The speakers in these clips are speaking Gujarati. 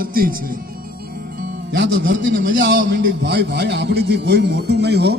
ધરતી છે ત્યાં તો ધરતીને મજા આવવા માંડી, ભાઈ ભાઈ, આપણીથી કોઈ મોટું નહીં હો.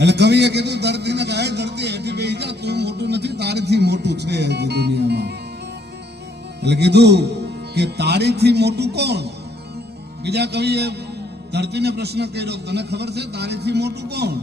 એટલે કવિએ કીધું, ધરતીને કે ધરતી હેઠી બે જા, તું મોટું નથી, તારીથી મોટું છે દુનિયામાં. એટલે કીધું કે, તારીથી મોટું કોણ? બીજા કવિએ ધરતીને પ્રશ્ન કર્યો, તને ખબર છે તારીથી મોટું કોણ?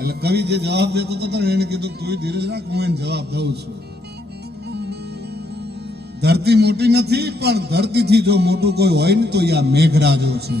એટલે કવિ જે જવાબ દેતો હતો ને એને કીધું તું ધીરજ રાખ, હું એને જવાબ દઉં છું. ધરતી મોટી નથી, પણ ધરતીથી જો મોટું કોઈ હોય ને, તો આ મેઘરાજો છે.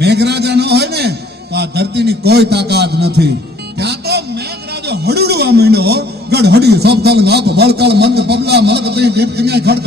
મેઘરાજા ન હોય ને, તો આ ધરતીની કોઈ તાકાત નથી. ત્યાં તો મેઘરાજો હડુડવા માંડ્યો. ગડ સબદલ નાપ બળકળ મંદ પબલા મલક, તઈ, દીપ ખડ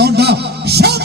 નોઢા શબ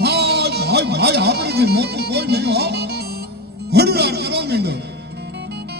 ભાઈ ભાઈ આપણીથી મોટું કોઈ નહીં હો. હડુડા કરવા માંડ્યો.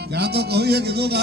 ત્યાં તો કવિએ કીધું કે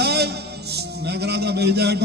મેઘરાજા બેહી જાય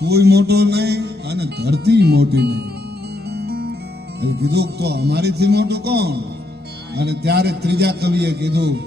તુંય મોટો નહીં અને ધરતી મોટી નહીં. કીધું તો અમારીથી મોટો કોણ? અને ત્યારે ત્રીજા કવિએ કીધું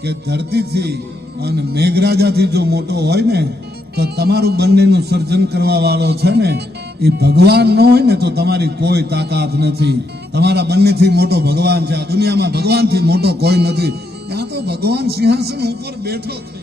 કે ધરતીથી અને મેઘરાજાથી જો મોટો હોય ને, તો તમારું બંનેનું સર્જન કરવા વાળો છે ને, એ ભગવાન ન હોય ને તો તમારી કોઈ તાકાત નથી. તમારા બંનેથી મોટો ભગવાન છે. આ દુનિયામાં ભગવાનથી મોટો કોઈ નથી. ત્યાં તો ભગવાન સિંહાસન ઉપર બેઠો ગયો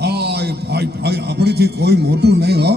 ભાઈ ભાઈ ભાઈ આપણીથી કોઈ મોટું નહીં હો.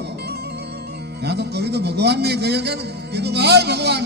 ત્યાં તો કવિ તો ભગવાન ને કહી કે ને, કીધું કે ભગવાન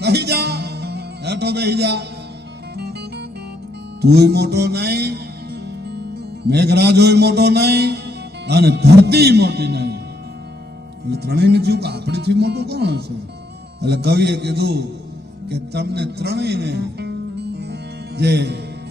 બેહી જા હેઠો બેહી જા. તુંય મોટો નહીં મેઘરાજોય મોટો નહીં અને ધરતી મોટી નહીં. એટલે ત્રણેયને થયું કે આપણીથી મોટું કોણ હશે? એટલે કવિએ કીધું કે તમને ત્રણેયને જે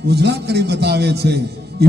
ઉજળા કરી બતાવે છે એ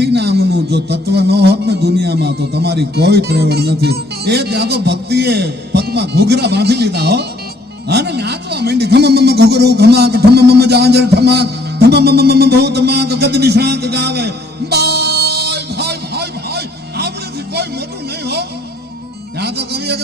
ભક્તિ નામનું જો તત્વ ન હોત ને દુનિયામાં, તો તમારી કોઈ ત્રેવડ નથી. એ ત્યાં તો ભક્તિએ પગમાં ઘૂઘરા બાંધી લીધા હો. અને નાચવા માંડી ખમ મમ ઘૂઘરું ઘમાક ઠમ મમ જાંજર ઠમાક ઠમ મમ મમ બહુ તમાક ગદ નિશાંત ગાવે મોટું નહીં હો. ત્યાં તો કવિએ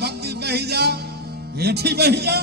ભક્તિ બહી જા, હેઠી બહી જા.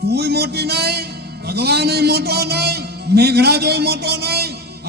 તુંય મોટી નહીં ભગવાન મોટો નહીં, મેઘરાજોય મોટો નહીં.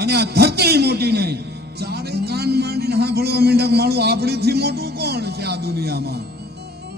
અને આ ધરતી મોટી નહીં. ચારે કાન માંડીને સાંભળવા માંડ્યા કે મારું આપણીથી મોટું કોણ છે આ દુનિયામાં?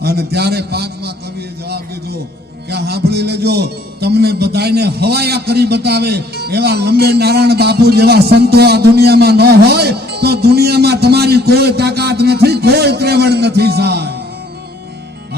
અને ત્યારે પાંચમા કવિએ જવાબ દીધો કે સાંભળી લેજો, તમને બધાને હવાયા કરી બતાવે એવા લંબે નારાયણ બાપુ જેવા સંતો આ દુનિયામાં ન હોય તો દુનિયામાં તમારી કોઈ તાકાત નથી, કોઈ ત્રેવડ નથી સાહેબ.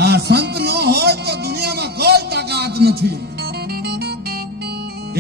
આ સંત ન હોય તો દુનિયામાં કોઈ તાકાત નથી.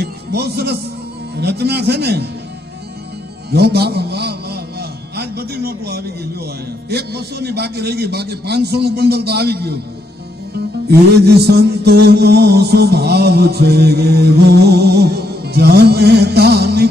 એક બહુ સરસ રચના છે ને જો બાબા વાહ વાહ વાહ. આજ બધી નોટો આવી ગઈ, લ્યો આયા એક બસો ની બાકી રહી ગઈ, બાકી પાંચસો નું બંડલ તો આવી ગયું. એ જ સંતોનો સ્વભાવ છે એવો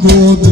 ગોદ